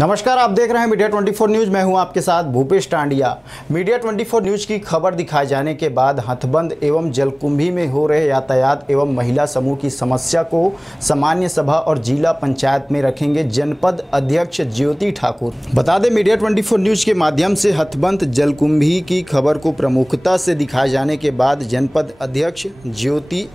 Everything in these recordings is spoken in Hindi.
नमस्कार, आप देख रहे हैं मीडिया 24 न्यूज़। मैं हूँ आपके साथ भूपेश टांडिया। मीडिया 24 न्यूज़ की खबर दिखाए जाने के बाद हथबंद एवं जलकुंभी में हो रहे यातायात एवं महिला समूह की समस्या को सामान्य सभा और जिला पंचायत में रखेंगे जनपद अध्यक्ष ज्योति ठाकुर। बता दें, मीडिया 24 न्यूज़ के माध्यम से हथबंद जलकुंभी की खबर को प्रमुखता से दिखाए जाने के बाद जनपद अध्यक्ष ज्योति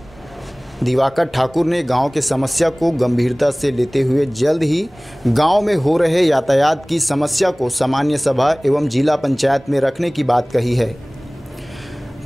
दिवाकर ठाकुर ने गाँव के समस्या को गंभीरता से लेते हुए जल्द ही गाँव में हो रहे यातायात की समस्या को सामान्य सभा एवं जिला पंचायत में रखने की बात कही है।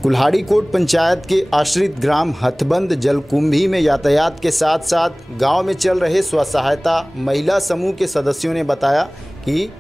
कुल्हाड़ी कोट पंचायत के आश्रित ग्राम हथबंद जलकुंभी में यातायात के साथ साथ गाँव में चल रहे स्व सहायता महिला समूह के सदस्यों ने बताया कि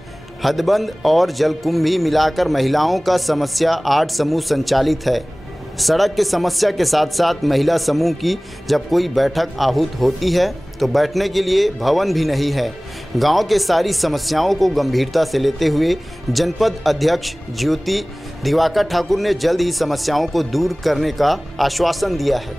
हदबंद और जलकुंभी मिलाकर महिलाओं का समस्या आठ समूह संचालित है। सड़क के समस्या के साथ साथ महिला समूह की जब कोई बैठक आहूत होती है तो बैठने के लिए भवन भी नहीं है। गाँव के सारी समस्याओं को गंभीरता से लेते हुए जनपद अध्यक्ष ज्योति दिवाकर ठाकुर ने जल्द ही समस्याओं को दूर करने का आश्वासन दिया है।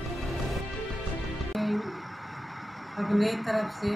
अपने तरफ़ से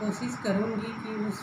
कोशिश करूँगी कि उस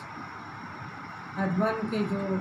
हसबैंड के जो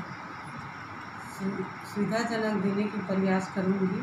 सुविधाजनक देने की प्रयास करूँगी।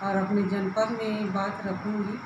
और अपने जनपद में बात रखूँगी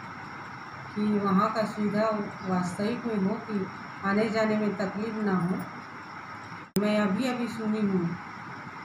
कि वहाँ का सुविधा वास्तविक में हो कि आने जाने में तकलीफ़ ना हो। मैं अभी अभी सुनी हूँ,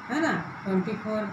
है ना? ट्वेंटी फोर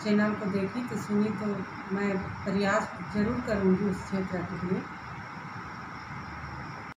चैनल को देखी तो सुनी तो मैं प्रयास ज़रूर करूँगी उस क्षेत्र के लिए।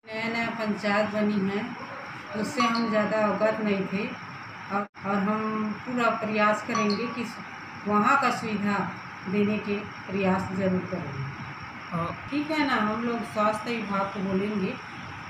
नया नया पंचायत बनी है, उससे हम ज़्यादा अवगत नहीं थे। और हम पूरा प्रयास करेंगे कि वहाँ का सुविधा देने के प्रयास ज़रूर करेंगे। और ठीक है ना, हम लोग स्वास्थ्य विभाग को बोलेंगे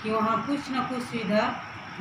कि वहाँ कुछ ना कुछ सुविधा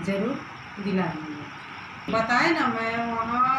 ज़रूर दिलाएँगे। बताए ना, मैं वहाँ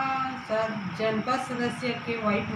जनपद सदस्य के वाइफ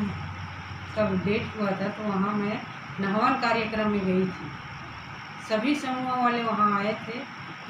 का डेट हुआ था तो वहाँ मैं नहवान कार्यक्रम में गई थी। सभी समूह वाले वहाँ आए थे,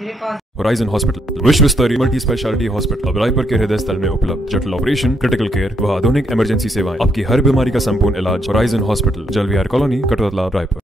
मेरे पास होराइजन हॉस्पिटल विश्व स्तरीय मल्टी स्पेशलिटी हॉस्पिटल अब रायपुर के हृदय स्थल में उपलब्ध। जटिल ऑपरेशन क्रिटिकल केयर व आधुनिक इमरजेंसी सेवाएँ। आपकी हर बीमारी का संपूर्ण इलाज Horizon hospital Jalvihar colony, Katotala, Raipur.